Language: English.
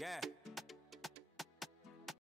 Yeah.